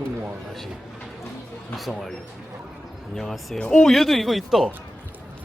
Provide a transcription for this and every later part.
인천공항 다시 입성 완료. 안녕하세요. 오 얘도 이거 있다.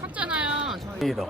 샀잖아요. 저희 이다.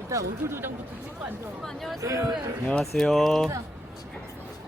일단 얼굴 도장부터 찍고 앉아. 안녕하세요. 안녕하세요.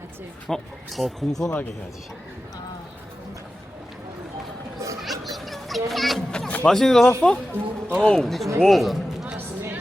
아직. 어, 더 공손하게 해야지. 아, 맛있는 거 샀어? 오, 오,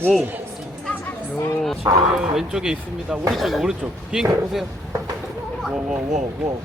오. 요, 지금 왼쪽에 있습니다. 오른쪽에, 오른쪽. 비행기 보세요. 워,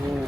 워. 오.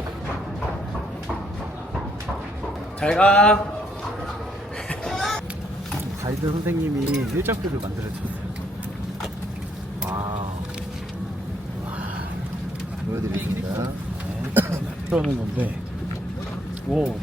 잘 가. 가이드 선생님이 일정표를 만들어주셨어요. 와우. 보여드리겠습니다. 그러는 건데. 오.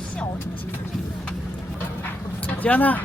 지안아.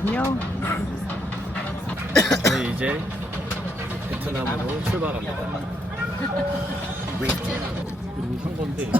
안녕. 저희 이제 베트남으로 출발합니다. 이거 산 건데.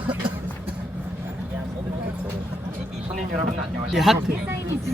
이 하트.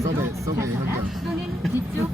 서베 서베 현장.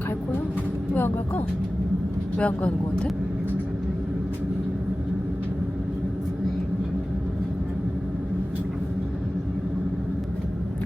갈 거야? 왜 안 갈까? 왜 안 가는 거 같아?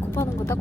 코 파는 거 딱.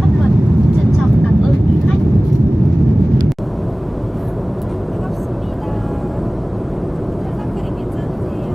한번 trân trọng cảm ơn quý khách. 반갑습니다. 탈락그림 괜찮으세요?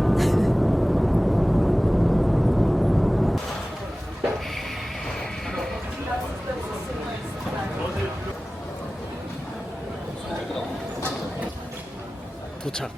도착.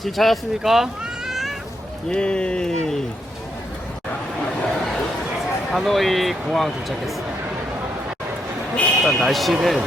집 찾았습니까? 예. 하노이 공항 도착했습니다. 일단 날씨는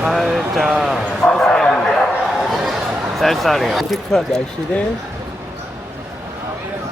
살짝 쌀쌀합니다. 쌀쌀해요. 체크한 날씨는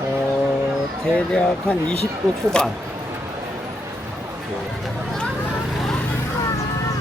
어, 대략 한 20도 초반.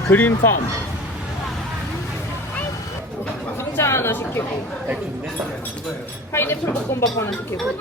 그린팜. 상자 하나 시키고, 파인애플 볶음밥 하나 시키고.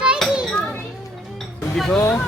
여기서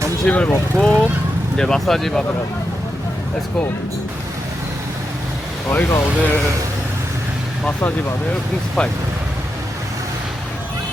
점심을 먹고 이제 마사지 받으러. 렛츠고 저희가 오늘 마사지 받을 공스파이.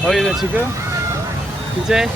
저희는 지금 이제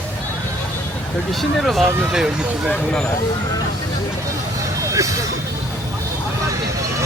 여기 시내로 나왔는데 여기 지금 장난 아니에요.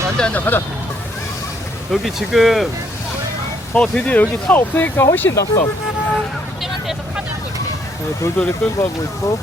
앉아 앉아 가자. 여기 지금 어 드디어 여기 차 없으니까 훨씬 낫어 롯데마트에서 카드 끌 때. 네, 돌돌이 끌고 가고 있고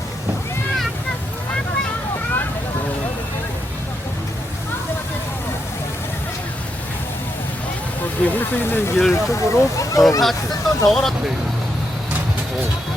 어, 여기 홀수 있는 길 쪽으로 걸어보고 있어요. 쓴돈 적어라. 야.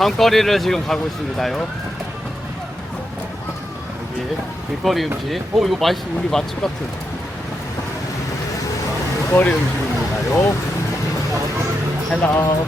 밤거리를 지금 가고 있습니다요. 여기 길거리 음식. 어 이거 맛이 우리 맛집 같은. 길거리 음식입니다요. 헬로.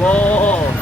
와.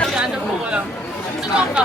여기 앉아서 먹어요. 뜨거운가?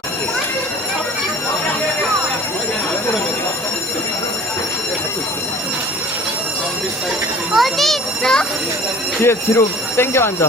뒤로 당겨 앉아.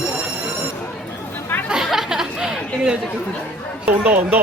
온다 온다.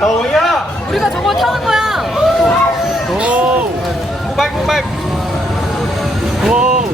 나오야. 우리가 저걸 타는 거야. 오. 고백 고백. 오.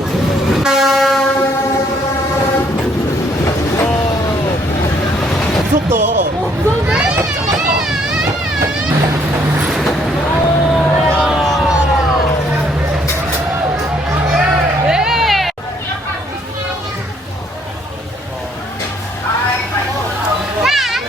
무섭다.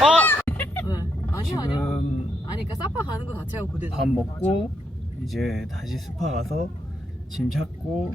아. 응. 아니야 아니야. 지금 아니 그러니까 사파 가는 거 자체가 고대. 밥 먹고 이제 다시 스파 가서 짐 찾고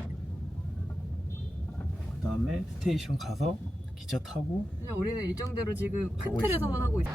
그 다음에 스테이션 가서 기차 타고 그냥 우리는 일정대로 지금 큰 가고 틀에서만 하고 있어.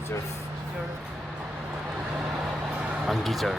기절. 안 기절.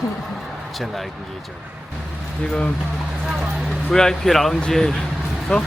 쟤는 안 기절. 지금 VIP 라운지에서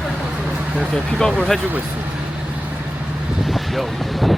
이렇게 픽업을 해주고 있습니다. 요.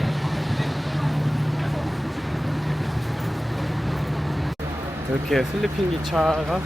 이렇게 슬리핑 기차가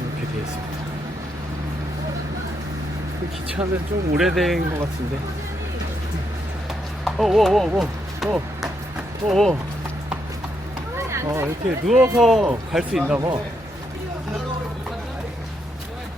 이렇게 되어 있습니다. 그 기차는 좀 오래된 것 같은데. 어, 오오오오오오오 어 이렇게 누워서 갈 수 있나 봐.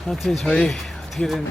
하여튼 저희 어떻게든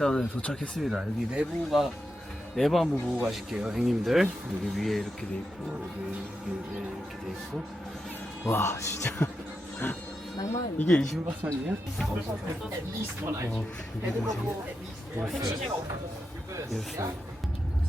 일단은 도착했습니다. 여기 내부가 내부 한번 보고 가실게요, 형님들. 여기 위에 이렇게 돼 있고 여기, 위에 이렇게 돼 있고. 와 진짜 낭만. 이게 20만 원이야? 어, 이거는 이랬어요. 이랬어요.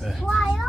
네. 좋아요?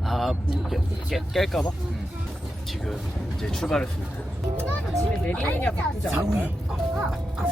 아, 깨, 깨, 깰까봐? 지금 이제 출발했습니다. 집에 내리느냐 바꾸자. 사위.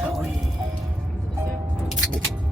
사위. 이 소리까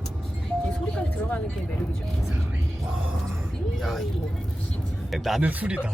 지 들어가는 게 매력이죠. 나는 술이다.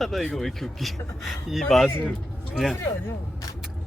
아, 나 이거 왜 이렇게 웃기? 이 맛은 그냥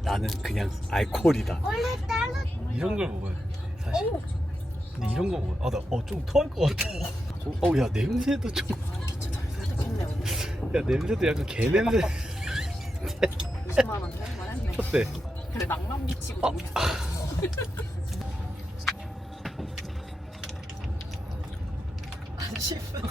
나는 그냥 알코올이다. 이런 걸 먹어요. 사실. 근데 이런 거 먹어. 아, 나, 어, 좀 토할 것 같아. 어, 어, 야, 냄새도 좀. 야, 냄새도 약간 개 냄새. 20만 원대? 말했네. 어때? 근데 낭만 미치고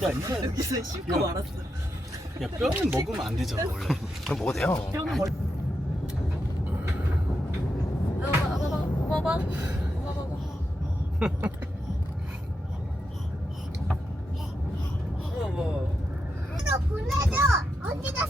야, 이거. 여기서 씹고 말았어. 야, 뼈는 먹으면 안 되잖아, 원래. 그럼 먹어도 돼요. 봐봐, 봐봐, 봐봐. 너 보내줘. 어디가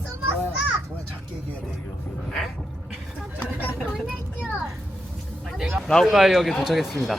작게 얘기해야 돼. 보내줘. 라오카이역에 도착했습니다.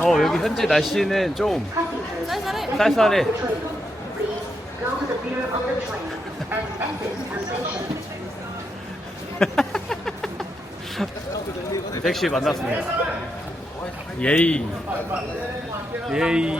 어, 여기 현지 날씨는 좀 쌀쌀해. 쌀쌀해. 네, 택시 만났습니다. 예이. 예이.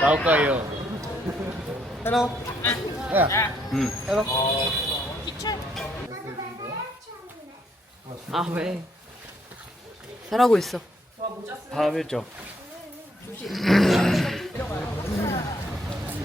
라오카이역. 헬로. 야. 음. 헬로. 아 왜? 잘하고 있어. 다음 일정.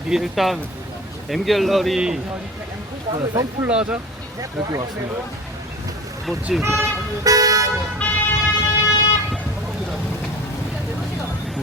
일단 엠갤러리 그 선플라자 여기 왔습니다. 멋지.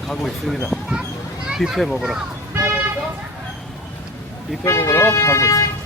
가고 있습니다. 뷔페 먹으러. 뷔페 먹으러 가고 있습니다.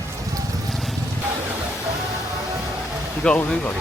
비가 오는 거리.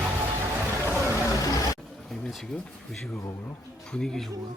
여기는 지금? 조식을 먹으러 분위기 좋은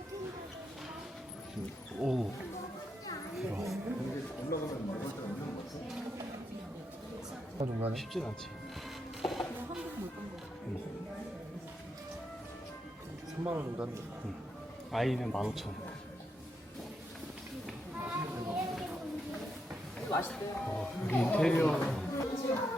오. 어, 중간에. 쉽진 않지. 3만 원 정도 하는 아이는 15,000원 어, 여기 인테리어.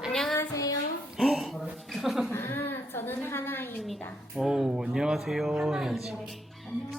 안녕하세요. 아, 저는 하나입니다. 오 안녕하세요 해야지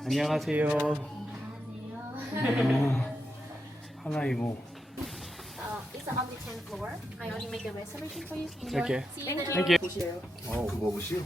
안녕하세요 음, 하나 이모 Uh, it's on the 10th floor. I only make a reservation for you. Enjoy. 이렇게 See you there. 땡큐 오 그거 혹시?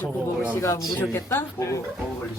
보고 씨가?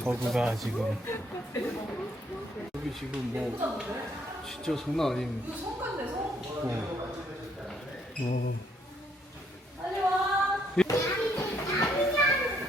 거구가 지금 여기 지금 뭐 진짜 장난 아닙니다. 어. 어.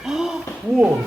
헉, 우와.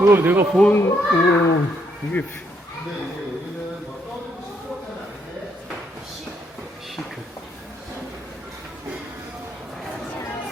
이거 내가 본 오, 이게 시크.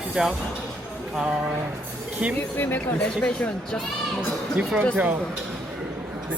시작. 아, 김. We make a reservation just Different pair.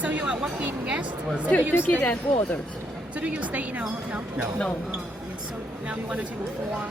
So you are working guest? So two, two kids and four adults. so do you stay in our hotel? No. No. Uh, so now you want to take four,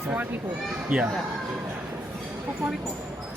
four people. Yeah. For four people.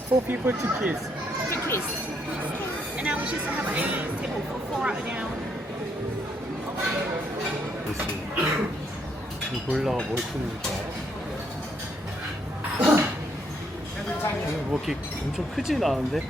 Four people, two kids. Two kids. And now we just have a table for four now. 이 보일러가 뭘 알아? 아니, 뭐 이렇게 엄청 크진 않은데?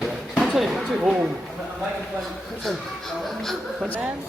돼. 천천히, 천천히, 오. 천천히. 천천히.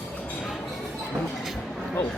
오.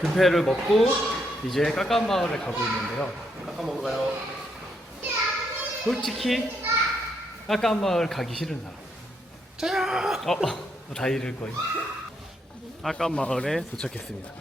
뷔페를 먹고 이제 까까마을에 가고 있는데요. 까까마을 가요. 솔직히 까까마을 가기 싫은 사람. 어, 어, 다 잃을 거예요. 까까마을에 도착했습니다.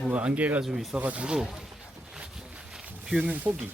뭐 안개가 좀 있어가지고 뷰는 포기.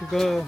그거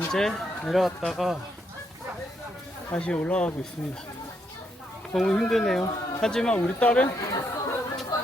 이제 내려갔다가 다시 올라가고 있습니다. 너무 힘드네요. 하지만 우리 딸은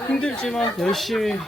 힘들지만 열심히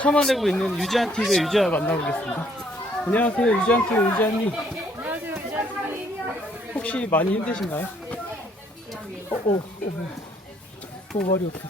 참아내고 있는 유지한 TV의 유지아 만나보겠습니다. 안녕하세요, 유지한 TV 유지아님. 안녕하세요, 유자님. 혹시 많이 힘드신가요? 어, 어, 어, 어, 말이 없다.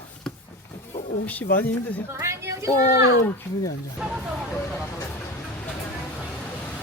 어, 혹시 많이 힘드세요? 오, 기분이 안 좋아.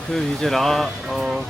그 이제 라, 어,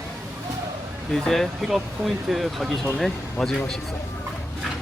이제 픽업 포인트 가기 전에 마지막 식사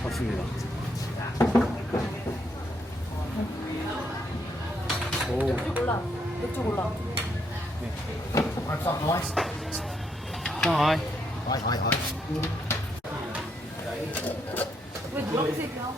왔습니다. 오, 올라. 이쪽 올라. 상하이. 아이 아이 아이 왜 노란색이야?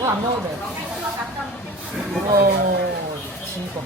와, 안 먹어도 돼. 우와, 진짜.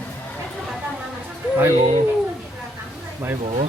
많이 먹어. 많이 먹어.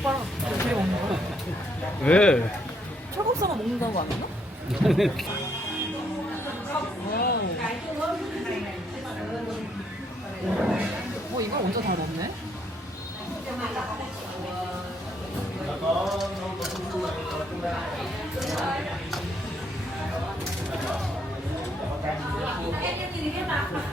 오빠랑 어떻게 먹는 거야? 왜? 철갑사가 먹는다는 거 아니야? 어, 이거 완전 다 먹네?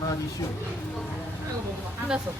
한 이슈 끝났어.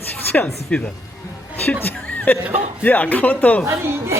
쉽지 않습니다. 쉽지. 얘 아까부터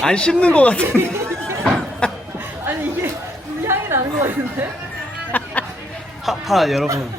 안 씹는 것 같은데. 아니, 이게 물 향이 나는 거 같은데? 하하 여러분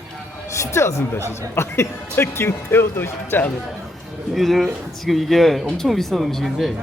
쉽지 않습니다 진짜. 아니 김태호도 쉽지 않아. 이게 저, 지금 이게 엄청 비싼 음식인데.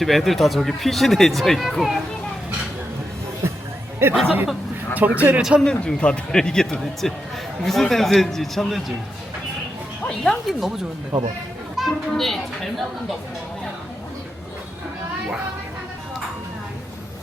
네. 지금 애들 다 저기 피신해 져 있고. 애들이 정체를 찾는 중 다들 이게 도대체 무슨 냄새인지 찾는 중. 아, 이 향기는 너무 좋은데. 봐봐.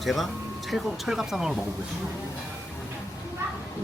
제가 철갑 철갑상어를 먹어보시죠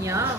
냥.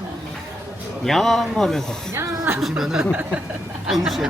얌하면서. 냥. 보시면은 아유 씨.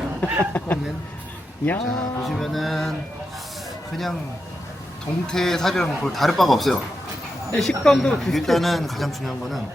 자 보시면은 그냥 동태 살이랑 별 다를 바가 없어요 근데 식감도 비슷해. 일단은 가장 중요한 거는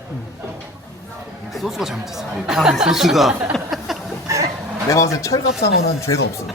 소스가 잘못됐어요 탕 소스가 내가 봤을 때 철갑상어는 죄가 없어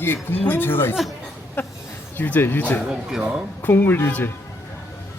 이게 국물이 죄가 있어 유제 유제. 먹어볼게요 국물 유제.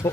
어?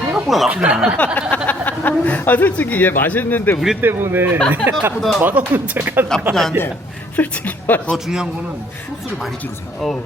생각보다 나쁘지 않아요 아 솔직히 얘 맛있는데 우리 때문에 생각보다 맛없는 척하는 나쁘지 거 아니야. 않은데. 솔직히 맛. 더 중요한 거는 소스를 많이 찍으세요. 어.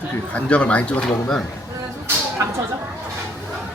특히 간장을 많이 찍어서 먹으면 감춰져?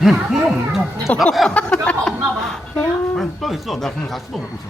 음, 음, 나빠요. 뼈가 없나 봐. 아니, 또 있어. 나 그냥 다 씹어 먹고 있어.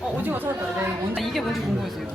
어 오징어 찾았다. 내가 뭔지 이게 뭔지 궁금했어요.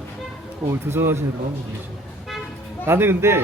오 도전하시는 분 한분 계셔. 나는 근데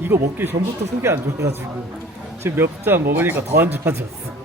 이거 먹기 전부터 속이 안 좋아가지고 지금 몇 잔 먹으니까 더 안 좋아졌어.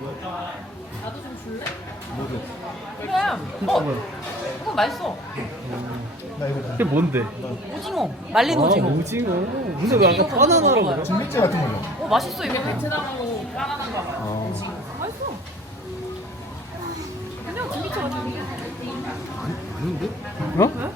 어 이거 맛있어. 나 이거 그게 뭔데? 오징어 말린 아, 오징어. 오징어. 근데 왜 아까 바나나로 먹어? 진미채 같은 거죠. 어 맛있어. 베트남으로 까나는 거 봐. 아. 맛있어. 그냥 진미채 같은 게. 아니, 아닌데? 어?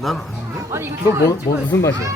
난 아닌데? 아니 이거 너 뭐, 뭐 무슨 맛이야?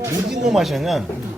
오징어 맛에는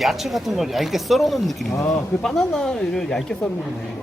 야채 같은 걸 얇게 썰어놓은 느낌이야. 아, 그 바나나를 얇게 썰은 거네.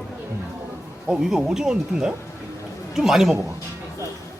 어, 이거 오징어 느낌 나요? 좀 많이 먹어봐.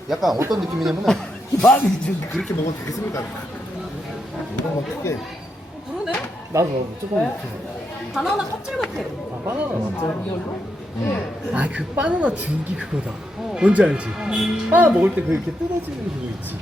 약간 어떤 느낌이냐면은 많이 좀. 그렇게 먹어도 되겠습니까? 이런 건 크게 그러네. 나도 조금 먹자. 바나나 껍질 같아. 아, 바나나 진짜. 이걸로? 아, 그 바나나 줄기 그거다. 뭔지 알지? 바나나 먹을 때 그 이렇게 뜯어지는 그거 있지.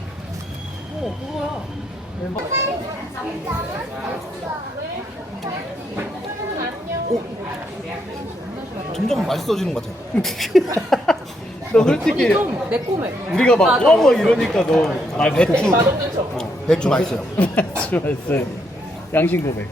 어 그거야. 점점 맛있어지는 것 같아. 너 솔직히 좀 매콤해. 우리가 막 맞아. 와, 뭐 이러니까 너 말, 배추, 배추 맛있어요. 좋아했어요. 양심 고백.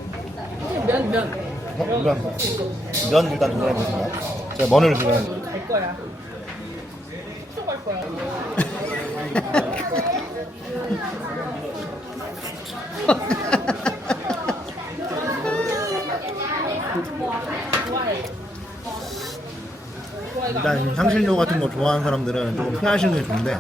면 면. 어, 면, 면 일단 도전해 보겠습니다. 제가 면을 그냥 갈 거야. 갈 거야. 일단 향신료 같은 거 좋아하는 사람들은 조금 피하시는 게 좋은데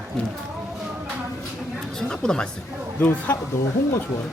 생각보다 맛있어요. 너 사, 너 홍어 좋아해?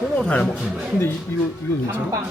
홍어 잘 먹습니다. 근데 이, 이거 이거 괜찮아?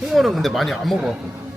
홍어는 근데 많이 안 먹어갖고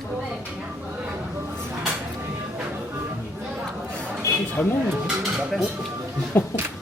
잘 먹는데?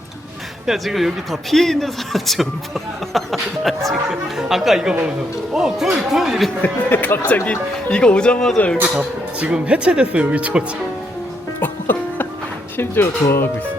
야 지금 여기 다 피해 있는 사람 좀 봐. 나 지금 아까 이거 보면서 어굿굿 이랬는데 갑자기 이거 오자마자 여기 다 지금 해체됐어 여기 저지. 심지어 좋아하고 있어.